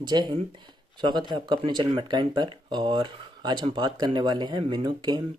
जय हिंद। स्वागत है आपका अपने चैनल मटकाइन पर और आज हम बात करने वाले हैं मिनोकेम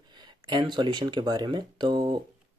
एन सॉल्यूशन के बारे में। तो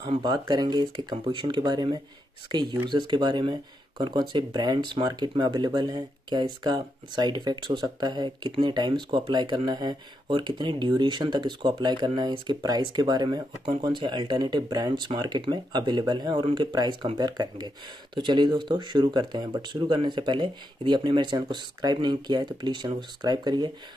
हम बात करेंगे इसके कंपोजिशन के बारे में, इसके यूजेस के बारे में कौन कौन से ब्रांड्स मार्केट में अवेलेबल हैं? क्या इसका साइड इफ़ेक्ट्स हो सकता है? कितने टाइम इसको अप्लाई करना है? और कितने ड्यूरेशन तक इसको अप्लाई करना है? इसके प्राइस के बारे में और कौन कौन से अल्टरनेटिव ब्रांड्स मार्केट में अवेलेबल हैं और उनके प्राइस कंपेयर करेंगे? तो चलिए दोस्तों, शुरू करते हैं। बट शुरू करने से पहले, यदि आपने मेरे चैनल को सब्सक्राइब नहीं किया है तो प्लीज़ चैनल को सब्सक्राइब करिए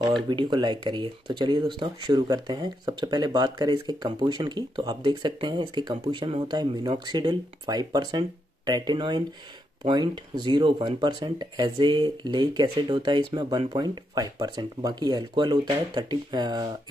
और वीडियो को लाइक करिए। तो चलिए दोस्तों, शुरू करते हैं। सबसे पहले बात करें इसके कंपोजिशन की। तो आप देख सकते हैं, इसके कंपोजिशन में होता है minoxidil five percent tretinoin point zero one percent azelaic acid होता है इसमें वन पॉइंट फाइव परसेंट बाकी एल्कोहल होता है थर्टी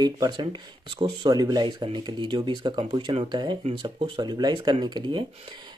एट परसेंट इसको सोलिबलाइज करने के लिए, जो भी इसका कंपोजिशन होता है, इन सबको सोलिबलाइज करने के लिए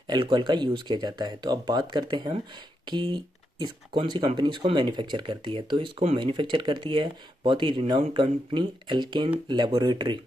एल्कोहल का यूज़ किया जाता है। तो अब बात करते हैं हम कि इस, कौन सी कंपनी इसको मैन्युफैक्चर करती है। तो इसको मैन्युफैक्चर करती है बहुत ही रिनाउंड कंपनी एल्केन लेबोरेटरी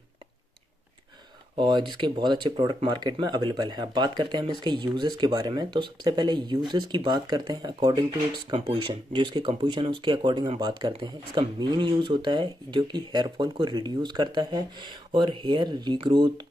और जिसके बहुत अच्छे प्रोडक्ट मार्केट में अवेलेबल हैं। अब बात करते हैं हम इसके यूजेस के बारे में। तो सबसे पहले यूजेस की बात करते हैं अकॉर्डिंग टू इट्स कंपोजिशन जो इसके कंपोजिशन है, उसके अकॉर्डिंग हम बात करते हैं। इसका मेन यूज़ होता है जो कि हेयर फॉल को रिड्यूस करता है और हेयर रीग्रोथ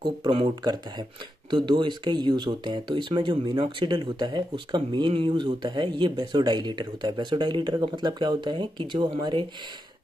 को प्रमोट करता है। तो दो इसके यूज़ होते हैं। तो इसमें जो मिनोक्सीडल होता है, उसका मेन यूज़ होता है, ये बेसोडाइलेटर होता है। बेसोडाइलेटर का मतलब क्या होता है कि जो हमारे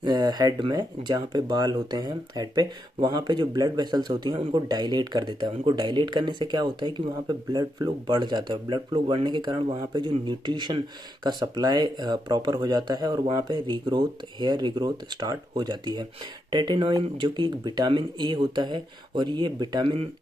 हेड में जहाँ पे बाल होते हैं हेड पे वहाँ पे जो ब्लड वेसल्स होती हैं उनको डायलेट कर देता है। उनको डायलेट करने से क्या होता है कि वहाँ पे ब्लड फ्लो बढ़ जाता है। ब्लड फ्लो बढ़ने के कारण वहाँ पे जो न्यूट्रिशन का सप्लाई प्रॉपर हो जाता है और वहाँ पे रिग्रोथ हेयर रिग्रोथ स्टार्ट हो जाती है। टेटेनोइन जो कि एक विटामिन ए होता है और ये विटामिन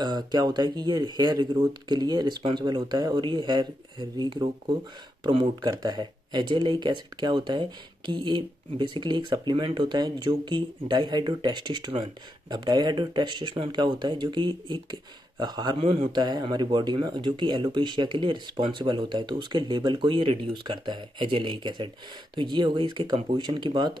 Uh, क्या होता है कि ये हेयर रिग्रोथ के लिए रिस्पॉन्सिबल होता है और ये हेयर रिग्रोथ को प्रमोट करता है। एजेलाइक एसिड क्या होता है कि ये बेसिकली एक सप्लीमेंट होता है जो कि डाईहाइड्रोटेस्टिस्टोरॉन अब डाईहाइड्रोटेस्टिस्टोरॉन क्या होता है? जो कि एक हार्मोन होता है हमारी बॉडी में जो कि एलोपेशिया के लिए रिस्पॉन्सिबल होता है तो उसके लेवल को ये रिड्यूस करता है एजेलेइक एसिड तो ये हो गई इसके कंपोजिशन की बात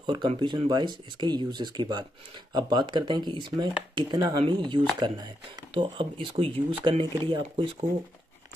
और कंपोजिशन वाइज इसके यूजेस की बात। अब बात करते हैं कि इसमें कितना हमें यूज़ करना है। तो अब इसको यूज़ करने के लिए आपको इसको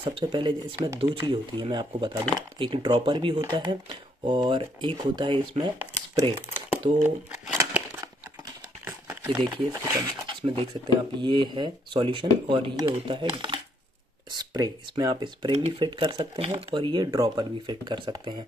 सबसे पहले इसमें दो चीज़ होती है, मैं आपको बता दूँ। एक ड्रॉपर भी होता है और एक होता है इसमें स्प्रे। तो ये देखिए इसमें देख सकते हैं आप, ये है सॉल्यूशन और ये होता है स्प्रे, इसमें आप स्प्रे भी फिट कर सकते हैं और ये ड्रॉपर भी फिट कर सकते हैं।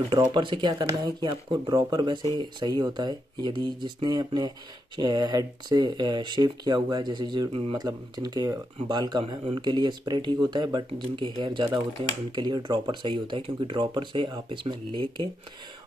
ड्रॉपर से क्या करना है कि आपको ड्रॉपर वैसे सही होता है। यदि जिसने अपने हेड से शेव किया हुआ है, जैसे जो मतलब जिनके बाल कम हैं, उनके लिए स्प्रे ठीक होता है, बट जिनके हेयर ज़्यादा होते हैं, उनके लिए ड्रॉपर सही होता है, क्योंकि ड्रॉपर से आप इसमें ले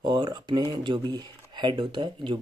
और अपने जो भी हेड होता है, जो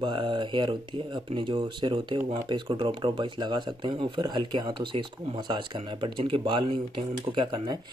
हेयर होती है, अपने जो सिर होते हैं वहाँ पे इसको ड्रॉप ड्रॉप वाइज लगा सकते हैं और फिर हल्के हाथों से इसको मसाज करना है। बट जिनके बाल नहीं होते हैं, उनको क्या करना है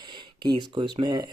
कि इसको इसमें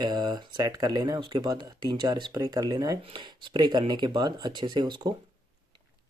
सेट कर लेना है, उसके बाद तीन चार स्प्रे कर लेना है। स्प्रे करने के बाद अच्छे से उसको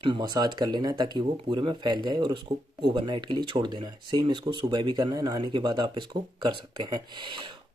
मसाज कर लेना है, ताकि वो पूरे में फैल जाए और उसको ओवरनाइट के लिए छोड़ देना है। सेम इसको सुबह भी करना है, नहाने के बाद आप इसको कर सकते हैं।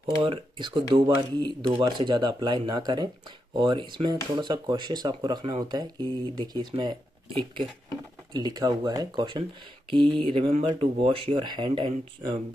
और इसको दो बार ही, दो बार से ज़्यादा अप्लाई ना करें। और इसमें थोड़ा सा कॉशियस आपको रखना होता है कि देखिए इसमें एक लिखा हुआ है क्वेश्चन कि remember to wash your hand and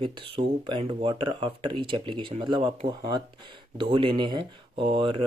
with soap and water after each application मतलब आपको हाथ धो लेने हैं और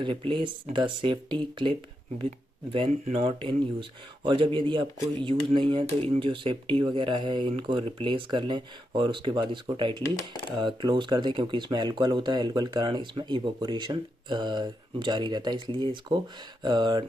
replace the safety clip with when not in use और जब यदि आपको यूज़ नहीं है तो इन जो सेफ्टी वगैरह है इनको रिप्लेस कर लें और उसके बाद इसको टाइटली क्लोज कर दें क्योंकि इसमें एल्कोहल होता है। एल्कोहल कारण इसमें इवोपोरेशन जारी रहता है। इसलिए इसको आ,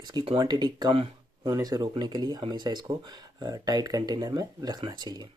इसकी क्वांटिटी कम होने से रोकने के लिए हमेशा इसको टाइट कंटेनर में रखना चाहिए।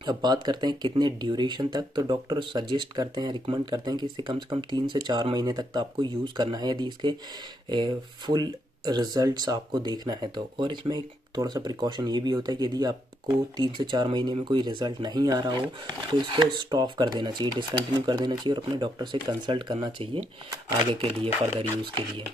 अब बात करते हैं कितने ड्यूरेशन तक तो डॉक्टर सजेस्ट करते हैं रिकमेंड करते हैं कि इसे कम से कम तीन से चार महीने तक तो आपको यूज़ करना है, यदि इसके फुल रिजल्ट्स आपको देखना है तो। और इसमें एक थोड़ा सा प्रिकॉशन ये भी होता है कि यदि आपको तीन से चार महीने में कोई रिज़ल्ट नहीं आ रहा हो तो इसको स्टॉप कर देना चाहिए डिसकंटिन्यू कर देना चाहिए और अपने डॉक्टर से कंसल्ट करना चाहिए आगे के लिए फर्दर यूज़ के लिए।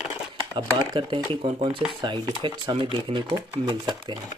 अब बात करते हैं कि कौन कौन से साइड इफ़ेक्ट्स हमें देखने को मिल सकते हैं।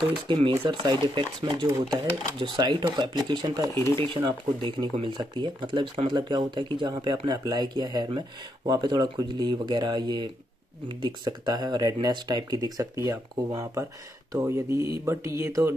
तो इसके मेजर साइड इफ़ेक्ट्स में जो होता है, जो साइट ऑफ़ एप्लीकेशन पर इरिटेशन आपको देखने को मिल सकती है। मतलब इसका मतलब क्या होता है कि जहाँ पे आपने अप्लाई किया हेयर में, वहाँ पे थोड़ा खुजली वगैरह ये दिख सकता है और रेडनेस टाइप की दिख सकती है आपको वहाँ पर। तो यदि बट ये तो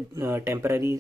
टेम्पररी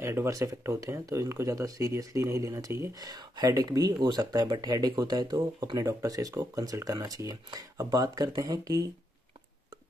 एडवर्स इफ़ेक्ट होते हैं तो इनको ज़्यादा सीरियसली नहीं लेना चाहिए। हेडेक भी हो सकता है बट हेडेक होता है तो अपने डॉक्टर से इसको कंसल्ट करना चाहिए। अब बात करते हैं कि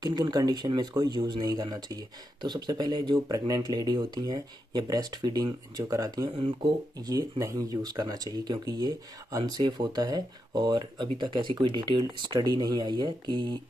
किन किन कंडीशन में इसको यूज़ नहीं करना चाहिए। तो सबसे पहले जो प्रेग्नेंट लेडी होती हैं या ब्रेस्ट फीडिंग जो कराती हैं, उनको ये नहीं यूज़ करना चाहिए क्योंकि ये अनसेफ होता है और अभी तक ऐसी कोई डिटेल्ड स्टडी नहीं आई है कि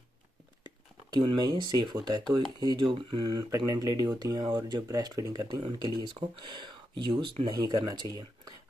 कि उनमें ये सेफ़ होता है। तो ये जो प्रेग्नेंट लेडी होती हैं और जो ब्रेस्ट फीडिंग करती हैं, उनके लिए इसको यूज़ नहीं करना चाहिए।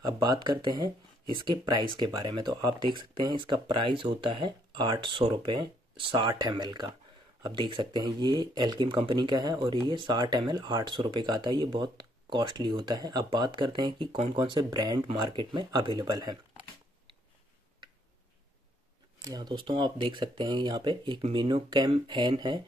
अब बात करते हैं इसके प्राइस के बारे में। तो आप देख सकते हैं इसका प्राइस होता है आठ सौ रुपये साठ एम का। अब देख सकते हैं, ये एल्किम कंपनी का है और ये साठ एम एल आठ सौ रुपये का आता है। ये बहुत कॉस्टली होता है। अब बात करते हैं कि कौन कौन से ब्रांड मार्केट में अवेलेबल हैं। यहाँ दोस्तों आप देख सकते हैं, यहाँ पे एक मीनो कैम एन है,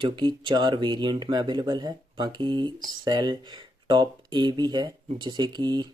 जो कि चार वेरिएंट में अवेलेबल है। बाकी सेल टॉप ए भी है, जिसे कि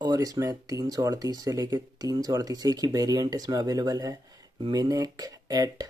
और इसमें तीन सौ अड़तीस से लेके तीन सौ अड़तीस एक ही वेरिएंट इसमें अवेलेबल है। मिनेक एट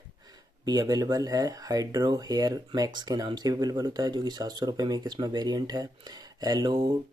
भी अवेलेबल है। हाइड्रो हेयर मैक्स के नाम से भी अवेलेबल होता है, जो कि सात सौ रुपये में एक इसमें वेरिएंट है। एलो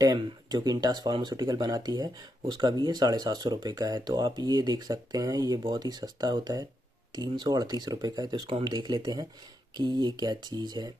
टेम, जो कि इंटास फार्मास्यूटिकल बनाती है, उसका भी ये साढ़े सात सौ रुपये का है। तो आप ये देख सकते हैं, ये बहुत ही सस्ता होता है, तीन सौ अड़तीस रुपये का है। तो इसको हम देख लेते हैं कि ये क्या चीज़ है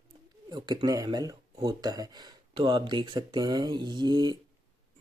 कितने एम होता है। तो आप देख सकते हैं, ये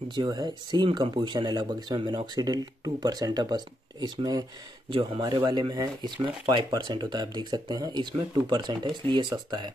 जो है सेम कंपोजिशन है लगभग, इसमें मिनोक्सीडिल टू परसेंट बस इसमें जो हमारे वाले में है, इसमें फाइव परसेंट होता है, आप देख सकते हैं। इसमें टू परसेंट है, इसलिए सस्ता है।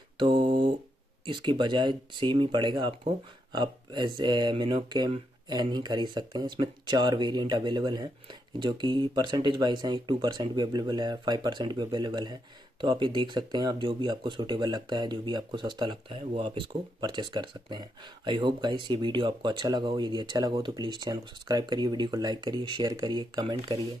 तो इसकी बजाय सेम ही पड़ेगा आपको। आप एज मिनोकेम एन ही खरीद सकते हैं। इसमें चार वेरिएंट अवेलेबल हैं, जो कि परसेंटेज वाइज हैं। टू परसेंट भी अवेलेबल है फाइव परसेंट भी अवेलेबल है। तो आप ये देख सकते हैं, आप जो भी आपको सूटेबल लगता है, जो भी आपको सस्ता लगता है, वो आप इसको परचेस कर सकते हैं। आई होप गाइस ये वीडियो आपको अच्छा लगा हो। यदि अच्छा लगा हो तो प्लीज़ चैनल को सब्सक्राइब करिए वीडियो को लाइक करिए शेयर करिए कमेंट करिए।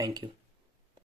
Thank you